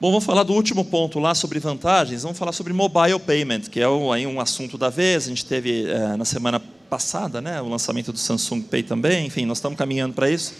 Bom, vamos falar do último ponto lá sobre vantagens. Vamos falar sobre mobile payment, que é um, aí um assunto da vez. A gente teve é, na semana passada né, o lançamento do Samsung Pay também. Enfim, nós estamos caminhando para isso.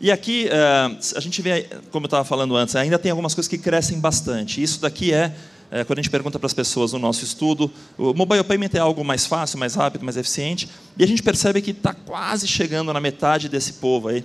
E aqui é, a gente vê, como eu estava falando antes, ainda tem algumas coisas que crescem bastante. Isso daqui é, é quando a gente pergunta para as pessoas no nosso estudo, o mobile payment é algo mais fácil, mais rápido, mais eficiente. E a gente percebe que está quase chegando na metade desse povo aí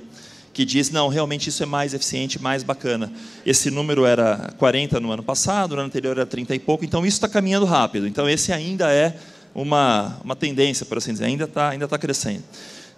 que diz, não, realmente isso é mais eficiente, mais bacana. Esse número era 40 no ano passado, no ano anterior era 30 e pouco, então isso está caminhando rápido. Então esse ainda é uma, uma tendência, por assim dizer, ainda está ainda tá crescendo.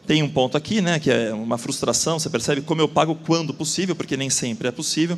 Tem um ponto aqui, né, que é uma frustração, você percebe como eu pago quando possível, porque nem sempre é possível.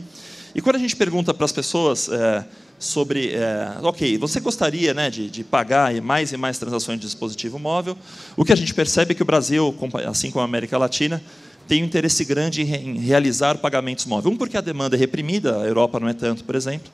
E quando a gente pergunta para as pessoas é, sobre, é, ok, você gostaria né, de, de pagar mais e mais transações de dispositivo móvel, o que a gente percebe é que o Brasil, assim como a América Latina, tem um interesse grande em realizar pagamentos móveis. Um, porque a demanda é reprimida, a Europa não é tanto, por exemplo.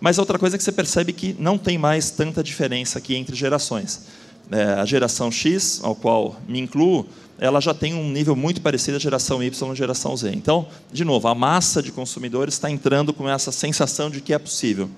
Mas outra coisa é que você percebe que não tem mais tanta diferença aqui entre gerações. É, a geração X, ao qual me incluo, ela já tem um nível muito parecido à geração Y e geração Z. Então, de novo, a massa de consumidores está entrando com essa sensação de que é possível.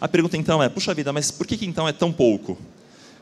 A pergunta então é, puxa vida, mas por que, que então é tão pouco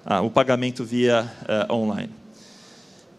ah, o pagamento via uh, online?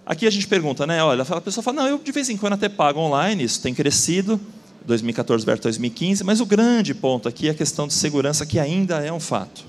Aqui a gente pergunta, né? Olha, a pessoa fala, não, eu de vez em quando até pago online, isso tem crescido, 2014 versus 2015, mas o grande ponto aqui é a questão de segurança, que ainda é um fato.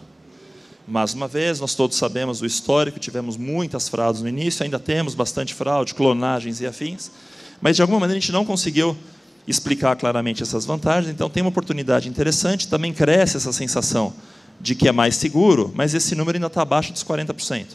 Mais uma vez, nós todos sabemos do histórico, tivemos muitas fraudes no início, ainda temos bastante fraude, clonagens e afins, mas de alguma maneira a gente não conseguiu explicar claramente essas vantagens, então tem uma oportunidade interessante, também cresce essa sensação de que é mais seguro, mas esse número ainda está abaixo dos 40%.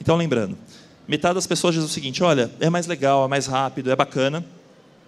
Então, lembrando, Metade das pessoas diz o seguinte: olha, é mais legal, é mais rápido, é bacana,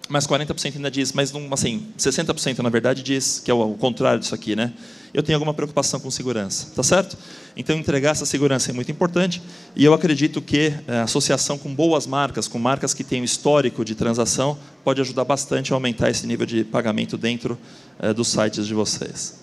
mas 40% ainda diz, mas não, assim, 60% na verdade diz que é o contrário disso aqui, né? Eu tenho alguma preocupação com segurança, tá certo? Então entregar essa segurança é muito importante e eu acredito que a associação com boas marcas, com marcas que têm um histórico de transação, pode ajudar bastante a aumentar esse nível de pagamento dentro eh, dos sites de vocês.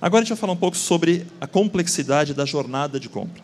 Agora a gente vai falar um pouco sobre a complexidade da jornada de compra.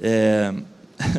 É,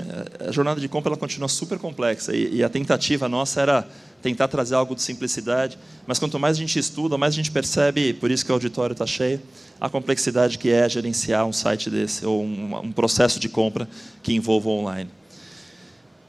a jornada de compra ela continua super complexa e, e, a tentativa nossa era tentar trazer algo de simplicidade, mas quanto mais a gente estuda, mais a gente percebe, por isso que o auditório está cheio, a complexidade que é gerenciar um site desse ou um, um processo de compra que envolva online.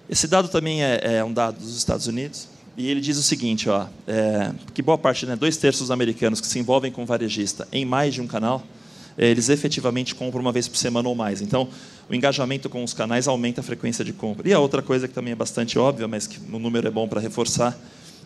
Esse dado também é, é, um dado dos Estados Unidos e ele diz o seguinte, ó, é, que boa parte, né, dois terços dos americanos que se envolvem com varejista em mais de um canal, eles efetivamente compram uma vez por semana ou mais. Então, o engajamento com os canais aumenta a frequência de compra. E a outra coisa que também é bastante óbvia, mas que o número é bom para reforçar,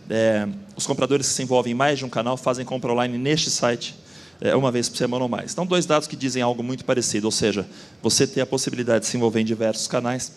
é, os compradores que se envolvem em mais de um canal fazem compra online neste site é, uma vez por semana ou mais. Então, dois dados que dizem algo muito parecido, ou seja, você ter a possibilidade de se envolver em diversos canais,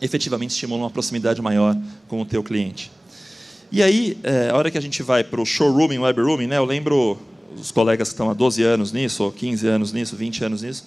efetivamente estimula uma proximidade maior com o teu cliente. E aí, é, a hora que a gente vai para o showrooming, web rooming, né, eu lembro os colegas que estão há 12 anos nisso, ou 15 anos nisso, 20 anos nisso,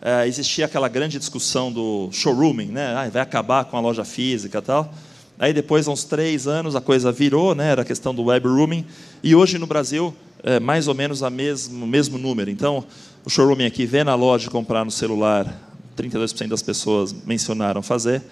é, existia aquela grande discussão do showrooming, né? Vai acabar com a loja física e tal. Aí depois, há uns três anos, a coisa virou, né? era a questão do web rooming, e hoje no Brasil, é mais ou menos o mesmo, mesmo número. Então, o showrooming aqui, vê na loja comprar no celular, 32% das pessoas mencionaram fazer.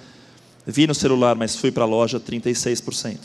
Vi no celular, mas fui para a loja, 36%.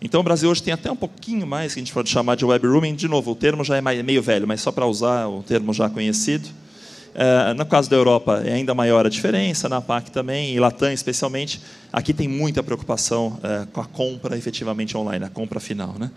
Então, o Brasil hoje tem até um pouquinho mais que a gente pode chamar de web rooming. De novo, o termo já é meio velho, mas só para usar o termo já conhecido. É, no caso da Europa, é ainda maior a diferença, na PAC também, e Latam especialmente. Aqui tem muita preocupação é, com a compra efetivamente online, a compra final. Né?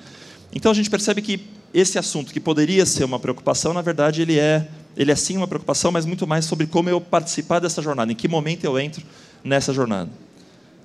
Então, a gente percebe que esse assunto, que poderia ser uma preocupação, na verdade, ele é, ele é sim uma preocupação, mas muito mais sobre como eu participar dessa jornada, em que momento eu entro nessa jornada.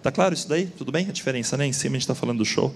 Tá claro isso daí? Tudo bem? A diferença, né? Em cima a gente está falando do show.